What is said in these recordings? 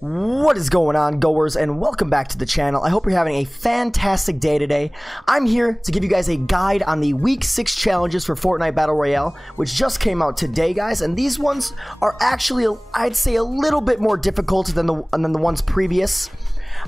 What is going on, goers, and welcome back to the channel. I hope you're having a fantastic day today. I'm here to give you guys a guide on the Week 6 challenges for Fortnite Battle Royale, which just came out today, guys, and these ones are actually, I'd say, a little bit more difficult than the, than the ones previous.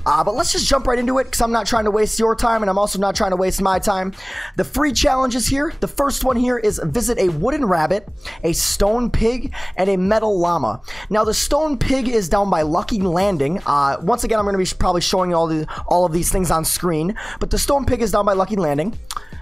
Uh, but let's just jump right into it because I'm not trying to waste your time and I'm also not trying to waste my time. The free challenges here. The first one here is visit a wooden rabbit, a stone pig, and a metal llama. Now the stone pig is down by Lucky Landing. Uh, once again, I'm going to be probably showing you all, the, all of these things on screen, but the stone pig is down by Lucky Landing.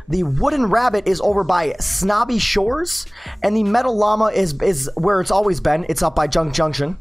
The wooden rabbit is over by Snobby Shores, and the metal llama is is where it's always been. It's up by Junk Junction.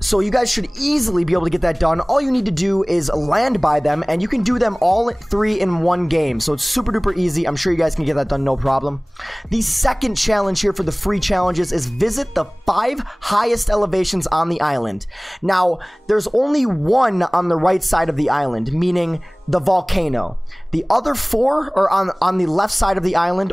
So you guys should easily be able to get that done. All you need to do is land by them, and you can do them all three in one game. So it's super duper easy. I'm sure you guys can get that done no problem. The second challenge here for the free challenges is visit the five highest elevations on the island. Now, there's only one on the right side of the island, meaning the volcano. The other four are on, on the left side of the island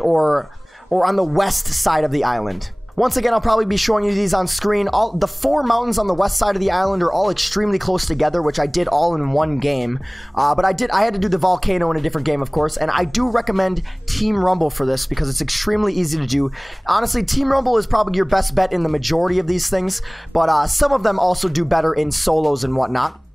or, or on the west side of the island. Once again, I'll probably be showing you these on screen. All The four mountains on the west side of the island are all extremely close together, which I did all in one game. Uh, but I did I had to do the volcano in a different game, of course, and I do recommend Team Rumble for this because it's extremely easy to do. Honestly, Team Rumble is probably your best bet in the majority of these things, but uh, some of them also do better in solos and whatnot.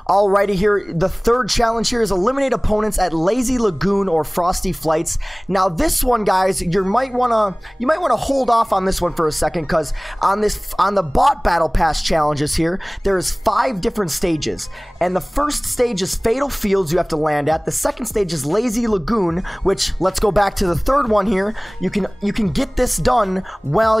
Alrighty here, the third challenge here is eliminate opponents at Lazy Lagoon or Frosty Flights. Now this one, guys, you might wanna you might wanna hold off on this one for a second because on this on the bot battle pass challenges here, there's five different stages, and the first stage is Fatal Fields you have to land at. The second stage is Lazy Lagoon, which let's go back to the third one here. You can you can get this done while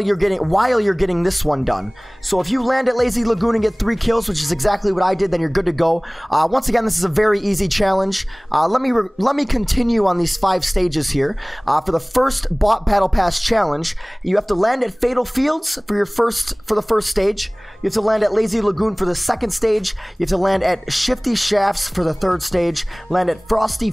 you're getting while you're getting this one done. So if you land at Lazy Lagoon and get three kills, which is exactly what I did, then you're good to go. Uh, once again, this is a very easy challenge. Uh, let me let me continue on these five stages here. Uh, for the first bot battle pass challenge, you have to land at Fatal Fields for your first for the first stage. You have to land at Lazy Lagoon for the second stage. You have to land at Shifty Shafts for the third stage. Land at Frosty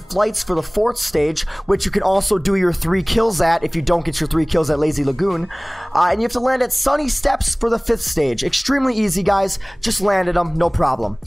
Flights for the fourth stage, which you can also do your three kills at if you don't get your three kills at Lazy Lagoon. Uh, and you have to land at Sunny Steps for the fifth stage. Extremely easy, guys. Just landed them, no problem.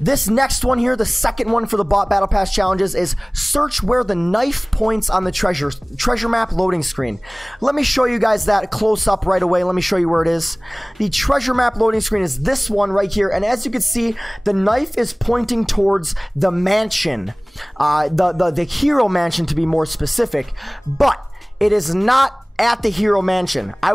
This next one here, the second one for the bot battle pass challenges is search where the knife points on the treasure treasure map loading screen. Let me show you guys that close up right away. Let me show you where it is. The treasure map loading screen is this one right here. And as you can see, the knife is pointing towards the mansion. Uh, the, the, the hero mansion to be more specific. But it is not at the hero mansion. I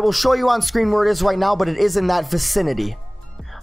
will show you on screen where it is right now, but it is in that vicinity.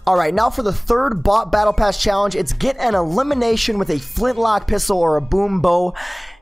Alright, now for the third bot battle pass challenge, it's get an elimination with a flintlock pistol or a boom bow.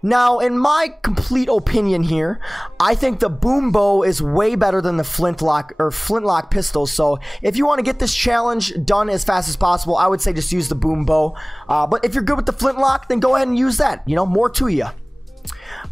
Now, in my complete opinion here, I think the boom bow is way better than the flintlock or flintlock pistol. So if you want to get this challenge done as fast as possible, I would say just use the boom bow. Uh, but if you're good with the flintlock, then go ahead and use that. You know, more to you.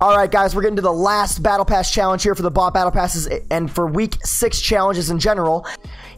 Alright guys, we're getting to the last Battle Pass challenge here for the bot Battle Passes and for week 6 challenges in general.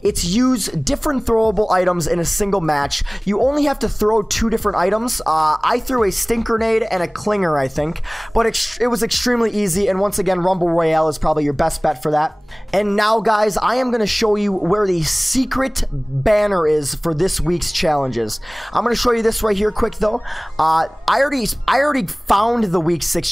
It's use different throwable items in a single match. You only have to throw two different items. Uh, I threw a stink grenade and a clinger, I think, but it was extremely easy. And once again, Rumble Royale is probably your best bet for that. And now, guys, I am going to show you where the secret banner is for this week's challenges. I'm going to show you this right here quick, though. Uh, I already I already found the week six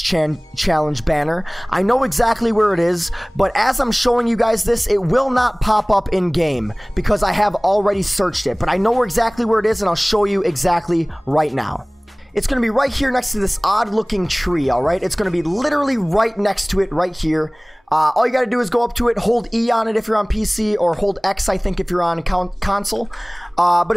challenge banner. I know exactly where it is, but as I'm showing you guys this, it will not pop up in game because I have already searched it, but I know exactly where it is and I'll show you exactly right now. It's going to be right here next to this odd looking tree, alright? It's going to be literally right next to it right here. Uh, all you got to do is go up to it, hold E on it if you're on PC, or hold X, I think, if you're on con console. Uh, but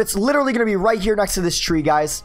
it's literally going to be right here next to this tree, guys.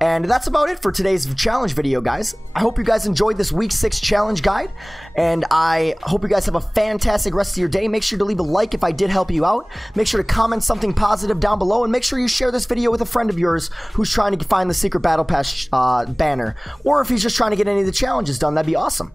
And that's about it for today's challenge video, guys. I hope you guys enjoyed this week six challenge guide. And I hope you guys have a fantastic rest of your day. Make sure to leave a like if I did help you out. Make sure to comment something positive down below. And make sure you share this video with a friend of yours who's trying to find the secret battle pass uh, banner. Or if he's just trying to get any of the challenges done, that'd be awesome.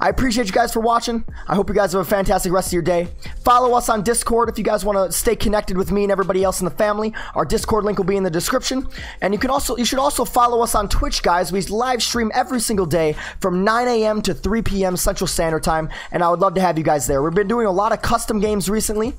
I appreciate you guys for watching. I hope you guys have a fantastic rest of your day. Follow us on Discord if you guys want to stay connected with me and everybody else in the family. Our Discord link will be in the description. And you can also you should also follow us on Twitch, guys. We live stream every single day from 9 a.m. to 3 p.m. Central Standard Time, and I would love to have you guys there. We've been doing a lot of custom games recently,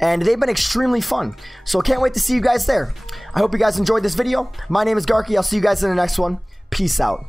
and they've been extremely fun. So I can't wait to see you guys there. I hope you guys enjoyed this video. My name is Garke. I'll see you guys in the next one. Peace out.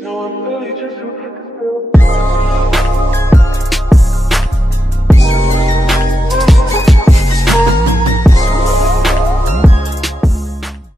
No,